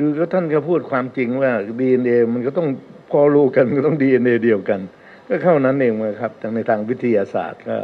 คือก็ท่านก็พูดความจริงว่าดีเอ็นเอมันก็ต้องพอรู้กันก็ต้องดีเอ็นเอเดียวกัน ก็เข้านั้นเองนะครับทางในทางวิทยาศาสตร์ก็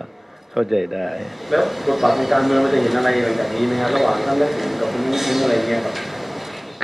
เข้าใจได้ แล้วบทบาทในการเมืองมันจะเห็นอะไรหลังจากนี้ไหมครับระหว่างท่านทักษิณกับคุณนุ้งอิงอะไรเงี้ยครับ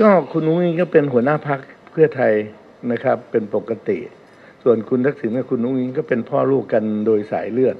ก็คุณนุ้งอิงก็เป็นหัวหน้าพักเพื่อไทยนะครับ เป็นปกติ ส่วนคุณทักษิณกับคุณนุ้งอิงก็เป็นพ่อลูกกันโดยสายเลือด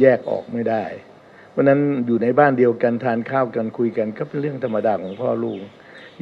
แยกออกไม่ได้ เพราะฉะนั้นอยู่ในบ้านเดียวกันทานข้าวกันคุยกันก็เป็นเรื่องธรรมดาของพ่อลูก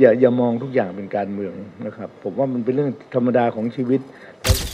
อย่าอย่ามองทุกอย่างเป็นการเมืองนะครับ ผมว่ามันเป็นเรื่องธรรมดาของชีวิต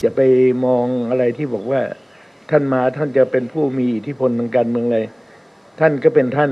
อย่าไปมองอะไรที่บอกว่าท่านมาท่านจะเป็นผู้มีอิทธิพลทางการเมืองอะไรท่านก็เป็นท่าน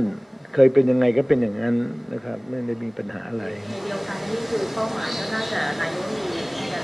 เคยเป็นยังไงก็เป็นอย่างนั้นนะครับ ไม่ได้มีปัญหาอะไรในเดียวกันนี่คือเป้าหมายก็น่าจะนายกดีเหมือนกัน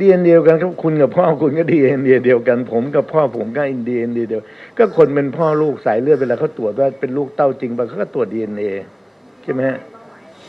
ดีเอ็นเดียวกันครับคุณกับพ่อคุณก็ดีเอ็นเดียวกัน ผมกับพ่อผมก็อินดีเอ็นเดียว ก็คนเป็นพ่อลูกสายเลือดเวลาเขาตรวจว่าเป็นลูกเต้าจริงปะเขาก็ตรวจดีเอ็นเอใช่ไหมฮะ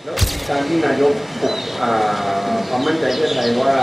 แล้วการที่นายกปลุกอ่าความมั่นใจเพื่อไทยว่า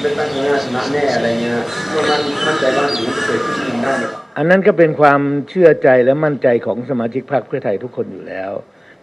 เลือกตั้งครั้งหน้าชนะแน่อะไรเงี้ยมันมันมั่นใจว่าถึงจะเกิดขึ้นจริงได้ไหมอันนั้นก็เป็นความเชื่อใจและมั่นใจของสมาชิกพรรคเพื่อไทยทุกคนอยู่แล้ว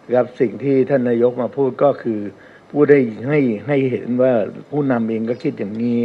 นะครับสิ่งที่ท่านนายกมาพูดก็คือพูดให้ให้ให้เห็นว่าผู้นำเองก็คิดอย่างนี้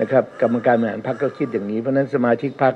นะครับกรรมการบริหารพรรคก็คิดอย่างนี้เพราะฉะนั้นสมาชิกพรรค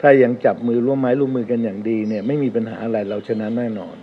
ถ้ายังจับมือร่วมไม้ร่วมมือกันอย่างดีเนี่ยไม่มีปัญหาอะไรเราชนะแน่นอน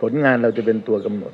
ผลงานเราจะเป็นตัวกำหนด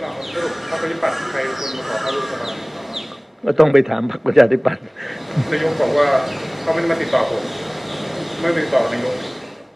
เราสรุปพรรคปฏิปัติใครคนมาขอเข้าร่วมสภาก็ต้องไปถามพรรคประชาธิปัตย์นายกบอกว่าเขาไม่ได้มาติดต่อผม ไม่ติดต่อนายก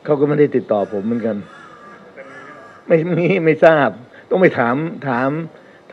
เขาก็ไม่ได้ติดต่อผมเหมือนกันแต่มีไม่มีไม่ทราบ ต้องไปถามถาม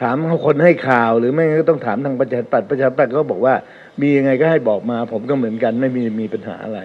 ถามคนให้ข่าว หรือไม่งั้นก็ต้องถามทางประชาธิปัตย์ประชาธิปัตย์ก็บอกว่า มียังไงก็ให้บอกมา ผมก็เหมือนกัน ไม่มีมีปัญหาอะไร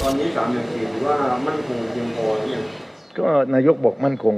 ตอนนี้สามอย่างสี่ถือว่ามั่นคงเพียงพอเนี่ยงก็นายกบอกมั่นคง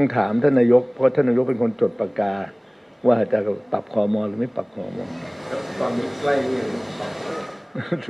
ต้องถามท่านนายก เพราะท่านนายกเป็นคนจดประกา ว่าจะปรับคอมอหรือไม่ปรับคอมอแล้วตอนนี้ใกล้เนี่ย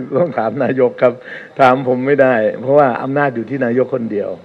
งต้องถามนายกครับ ถามผมไม่ได้ เพราะว่าอำนาจอยู่ที่นายกคนเดียวแ